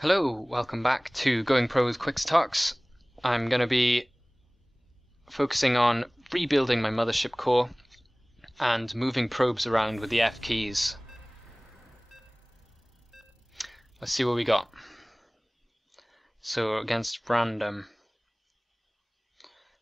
Hello, welcome back to Going Pro with Quixatocs. I'm going to be focusing on rebuilding my mothership core and moving probes around with the F keys. Let's see what we got. So against random.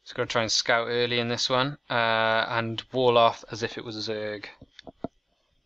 Just going to try and scout early in this one uh, and wall off as if it was Zerg.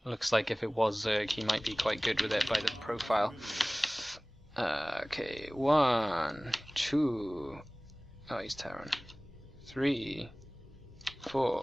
Looks like if it was Zerg, he might be quite good with it by the profile. Uh, okay, one, two, oh, he's Terran. Three, four.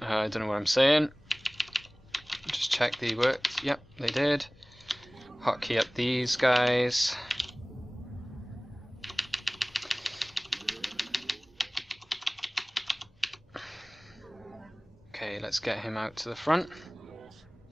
Uh, I don't know what I'm saying. Just check they worked. Yep, they did. Hotkey up these guys. Okay, let's get him out to the front.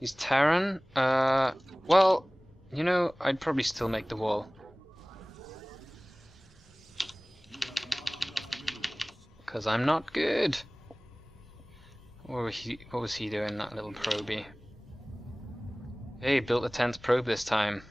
He's Terran. Uh, well, you know, I'd probably still make the wall. Because I'm not good. What was, he, what was he doing, that little probie? Hey, built a 10th probe this time.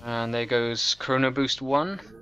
And there goes Chrono Boost 1.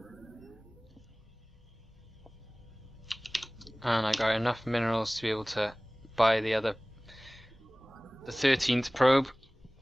And I got enough minerals to be able to buy the other the 13th probe.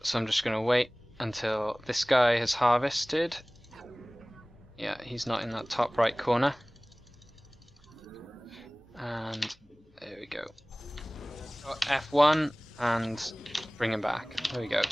So I'm just gonna wait until this guy has harvested. Yeah he's not in that top right corner. And there we go. Got F1 and bring him back. There we go.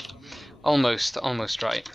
Almost almost right.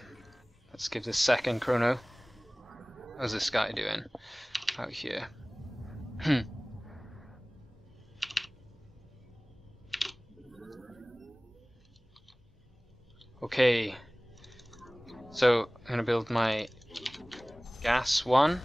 Let's give this second chrono. How's this guy doing? Out here Okay, so I'm gonna build my gas one,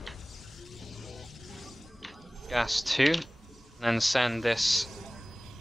gas two, and then send this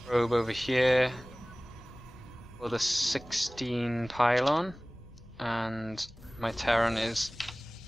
probe over here for the 16 pylon, and my Terran is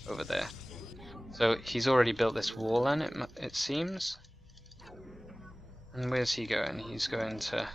over there. So he's already built this wall then, it, it seems. And where's he going? He's going to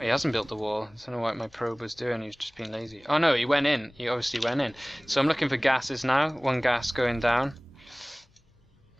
he hasn't built the wall. I don't know what my probe was doing. He's just being lazy. Oh no, he went in. He obviously went in. So I'm looking for gases now. One gas going down.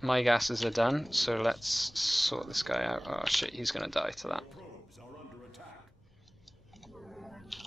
My gases are done. So let's sort this guy out. Oh shit, he's going to die to that.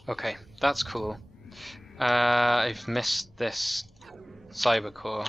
Okay, that's cool. Uh, I've missed this cyber core.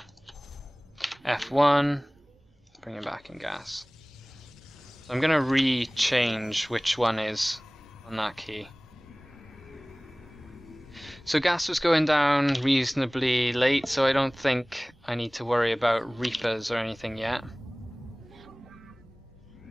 F1. Bring him back in gas. I'm going to re-change which one is on that key. So gas was going down reasonably late, so I don't think I need to worry about Reapers or anything yet.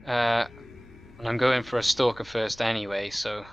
Uh, and I'm going for a Stalker first anyway, so...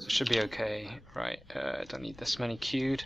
So should be okay. Right, uh, don't need this many queued.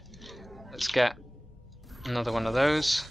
Let's get another one of those.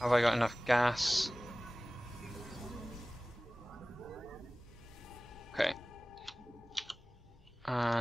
Have I got enough gas?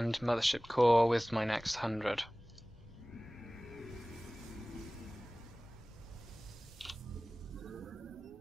And mothership core with my next hundred.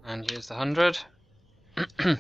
And here's the hundred.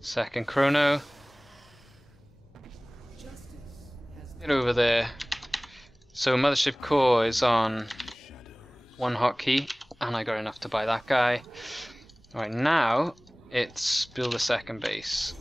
Second chrono. Get over there. So Mothership Core is on one hotkey, and I got enough to buy that guy. Right now, it's build a second base.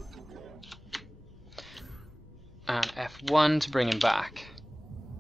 And F1 to bring him back.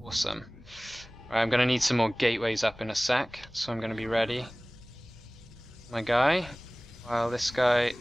Awesome. Right, I'm going to need some more gateways up in a sec, so I'm going to be ready. My guy, while this guy is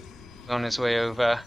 on his way over.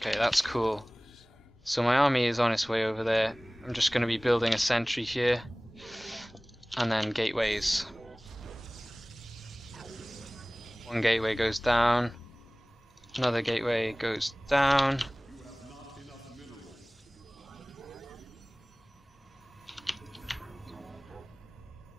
Okay, that's cool. So my army is on its way over there. I'm just going to be building a sentry here. And then gateways. One gateway goes down. Another gateway goes down.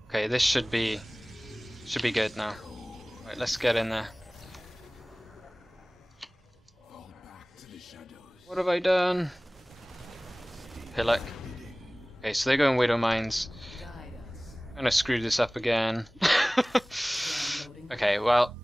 Okay, this should be should be good now. Right, let's get in there. What have I done? Pillock. Okay, so they're going Widow Mines. I'm gonna screw this up again. okay, well.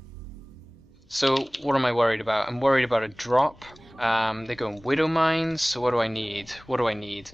So, what am I worried about? I'm worried about a drop. Um, they're going Widow Mines, so what do I need? What do I need?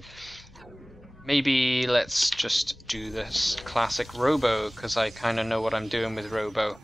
Maybe let's just do this classic Robo, because I kind of know what I'm doing with Robo.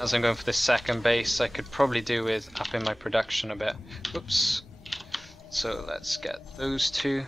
As I'm going for the second base, I could probably do with upping my production a bit. Oops. So let's get those two.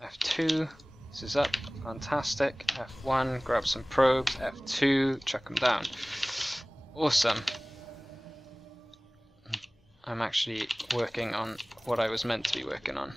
F2, this is up, fantastic. F1, grab some probes. F2, chuck them down. Awesome. I'm actually working on what I was meant to be working on.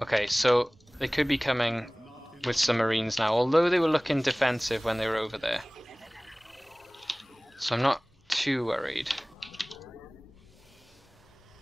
Okay, so they could be coming with some marines now, although they were looking defensive when they were over there. So I'm not too worried.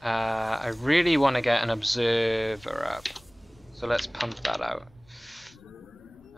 Uh, I really want to get an observer up. So let's pump that out.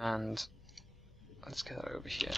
And let's get that over here.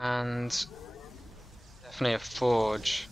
And definitely a forge.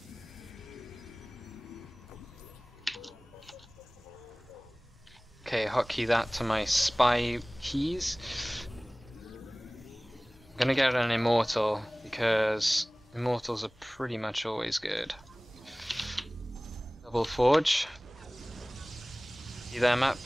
Okay, hotkey that to my spy keys. I'm gonna get an immortal because immortals are pretty much always good. Double forge. See that map?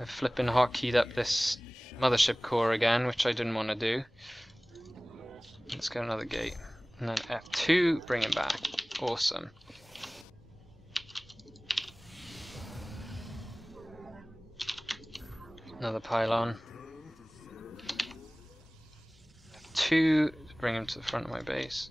I've flipping hotkeyed up this mothership core again, which I didn't want to do. Let's get another gate. And then F2, bring it back. Awesome. Another pylon. Two to bring him to the front of my base.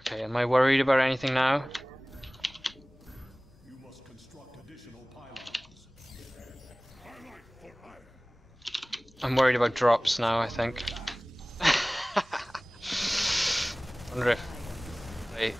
Okay, am I worried about anything now? I'm worried about drops now, I think. Wonder if they...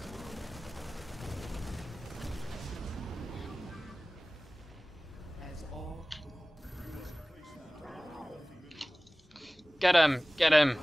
Get him! Get him!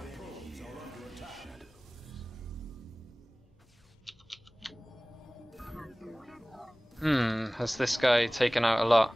Hmm, has this guy taken out a lot?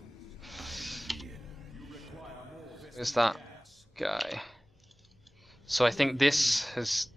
Who's that guy? So I think this has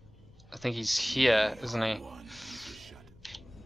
I think he's here, isn't he?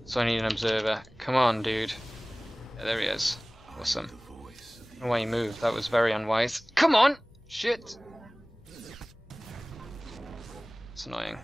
So I need an observer. Come on, dude. Yeah, there he is. Awesome. Why he moved. That was very unwise. Come on! Shit! It's annoying.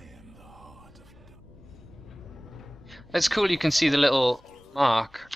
It's cool you can see the little mark.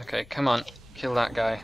Okay, come on. Kill that guy.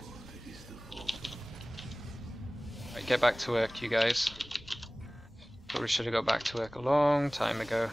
Right, get back to work, you guys. Probably should have got back to work a long time ago.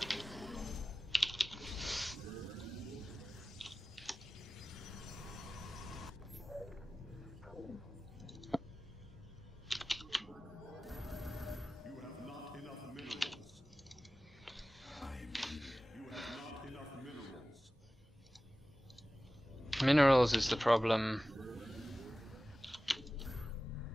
Minerals is the problem.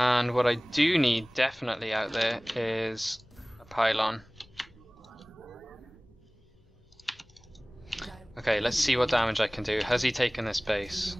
And what I do need definitely out there is a pylon. Okay, let's see what damage I can do. Has he taken this base?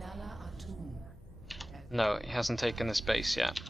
No, he hasn't taken this base yet.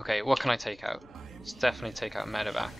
Okay, what can I take out? Let's definitely take out medivac.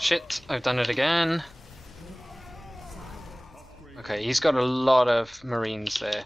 Shit, I've done it again. Okay, he's got a lot of marines there.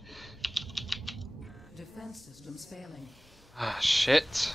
Defense systems failing. Ah, shit.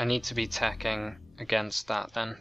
I need to be tacking against that then.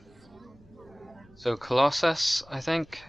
So Colossus, I think.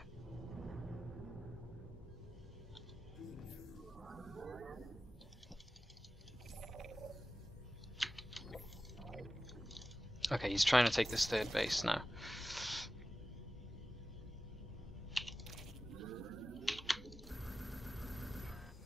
Okay, he's trying to take this third base now.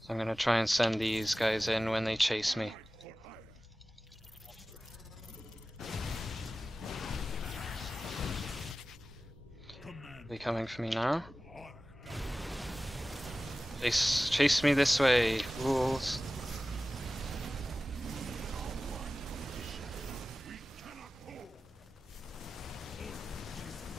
So I'm gonna try and send these guys in when they chase me. They coming for me now? Chase, chase me this way, fools.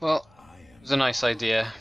Well, it was a nice idea.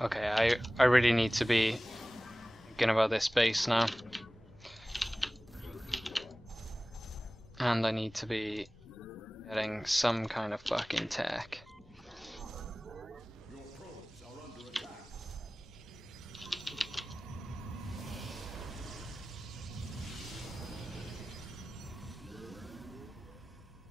Okay, I, I really need to be thinking about this base now. And I need to be getting some kind of fucking tech.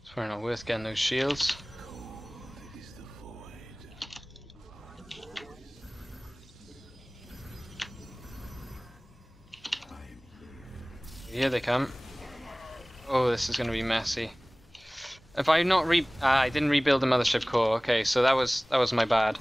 It's probably not worth getting those shields. Here they come. Oh, this is going to be messy. If I not re, ah, I didn't rebuild the mothership core. Okay, so that was that was my bad.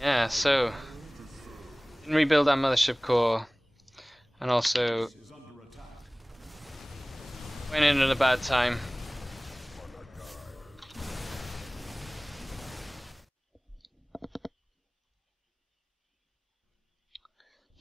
Yeah, so didn't rebuild that mothership core, and also went in at a bad time.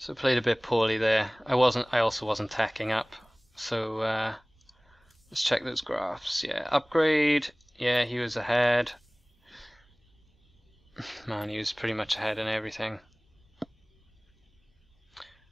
So played a bit poorly there. I wasn't. I also wasn't tacking up. So uh, let's check those graphs. Yeah, upgrade. Yeah, he was ahead. Man, he was pretty much ahead in everything.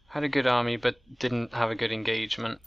Had a good army, but didn't have a good engagement.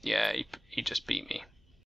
Yeah, he, he just beat me.